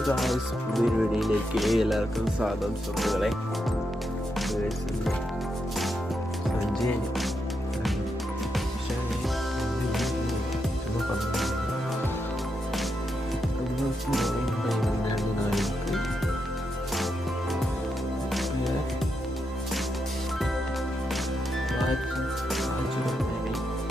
വീഡിയോയിലേക്ക് എല്ലാവർക്കും സ്വാഗതം സുഹൃത്തുക്കളെ. Guys,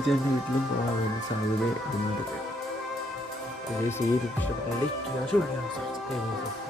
വിജയൻ്റെ വീട്ടിലും പോകാൻ സാധ്യത ഉണ്ട് സൂര്യ ഇഷ്ടപ്പെട്ടാൽ ക്യാഷ് കൊടുക്കണം സബ്സ്ക്രൈബ്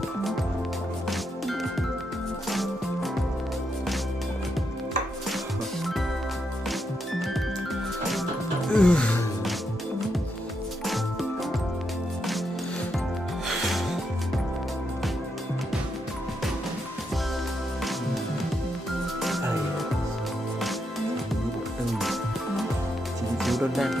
ചൂടുണ്ടാണ്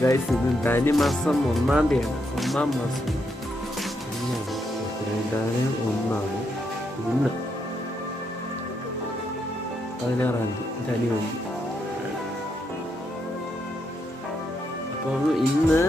ഗൈസ് ഇത് ധനുമാസം ഒന്നാം തീയതിയാണ് ഒന്നാം മാസം രണ്ടാണ് ഒന്നാണ് ഇന്ന് പതിനാറാം തീയതി. ധനു വണ്ടി അപ്പം ഇന്ന്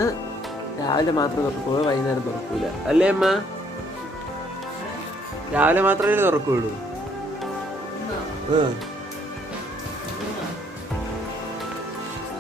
രാവിലെ മാത്രം തുറക്കുള്ളൂ വൈകുന്നേരം തുറക്കൂല. അല്ലേ അമ്മ? രാവിലെ മാത്രമേ തുറക്കുള്ളൂ?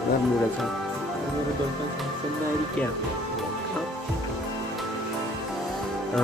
ഉച്ചയാകുമ്പോ ഉണ്ടായിരിക്കാം. ആ.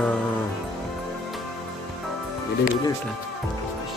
ഇവിടെ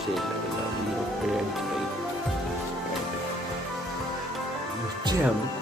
ശരിയില്ല ഉച്ചയാകുമ്പോൾ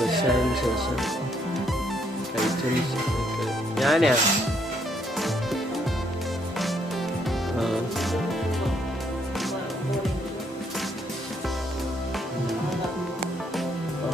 കുളിച്ച് ഫ്രഷായതിനു ശേഷം കഴിച്ചതിന് ശേഷം ഞാനാ. ആ. ആ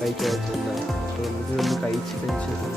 പറ്റുന്ന അപ്പോൾ നമുക്ക് ഒന്ന് കഴിച്ചതിന് ശേഷം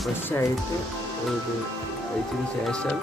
ഫ്രഷായിട്ട് ഇത് കഴിച്ചതിന് ശേഷം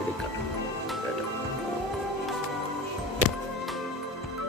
എടുക്കാം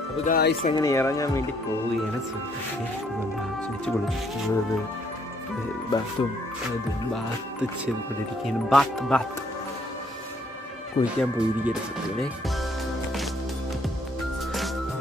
അപ്പോൾ ഗായ്സ് അങ്ങനെ ഇറങ്ങാൻ വേണ്ടി പോവുകയാണ് ചേച്ചി കുളിക്കുന്നത് ബാത്തും അത് ബാത്ത് ചെയ്തുകൊണ്ടിരിക്കുകയാണ് ബാത്ത് ബാത്ത് കുളിക്കാൻ പോയിരിക്കരുത് അങ്ങനെ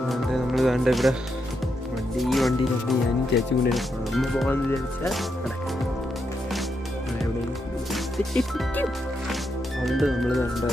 അതുകൊണ്ട് നമ്മൾ വേണ്ട ഇവിടെ വണ്ടി ഈ വണ്ടിയിലുണ്ട് ഞാൻ ചേച്ചി കൊണ്ട് അമ്മ പോകാമെന്ന് വിചാരിച്ചാൽ അതുകൊണ്ട് നമ്മൾ വേണ്ട.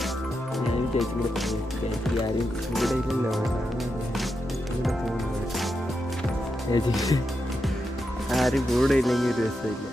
ചേച്ചി കൂടെ പോകും ചേച്ചി ആരും ഇവിടെ ഇല്ലല്ലോ. കൂടെ പോകുന്നത് ചേച്ചി ആരും കൂടെ ഇല്ലെങ്കിൽ ഒരു രസമില്ല.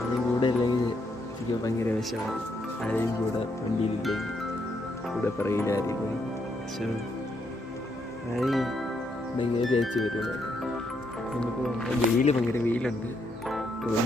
ആരും കൂടെ ഇല്ലെങ്കിൽ എനിക്ക് ഭയങ്കര വിഷമാണ് ആരെയും കൂടെ വണ്ടിയിലില്ലെങ്കിൽ കൂടെ പറയില്ല ആരെയും വിഷമം. ആരെയും ഭയങ്കര ജയിച്ചു വരുമല്ലോ നമുക്ക് വെയിൽ ഭയങ്കര വെയിലുണ്ട്.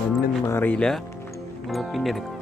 മണ്ണൊന്നും മാറിയില്ല. പിന്നെ എടുക്കാം.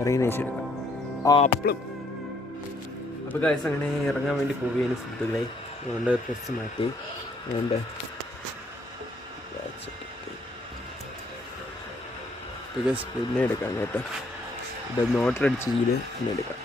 ഇറങ്ങി എടുക്കാം. ആപ്പിളും. അപ്പോൾ കാശ് അങ്ങനെ ഇറങ്ങാൻ വേണ്ടി പോവുകയാണ് സുഹൃത്തുക്കളെ. അതുകൊണ്ട് ഡ്രസ്സ് മാറ്റി. അതുകൊണ്ട് പിന്നെ എടുക്കാം കേട്ടോ. ഇത് മോട്ടർ അടിച്ച് ചെയ്ത് പിന്നെ എടുക്കാം.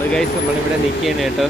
അപ്പോൾ ഗൈസ് നമ്മളിവിടെ നിൽക്കുകയാണ് കേട്ടോ.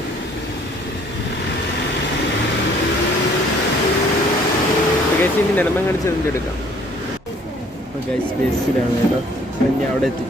ഗൈസിന്റെ നിലമ്പം കാണിച്ച് അതിന്റെ എടുക്കാം. അപ്പോൾ ഗൈസ് ബേസിലാണ് കേട്ടോ. ഞാൻ അവിടെ എത്തി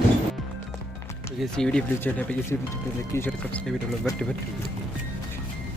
ഈ വീഡിയോ വിളിച്ചാൽ അപ്പോൾ ഈ സബ്സ്ക്രൈബ് ചെയ്തുള്ളൂ പറ്റും പറ്റും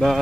ബൈ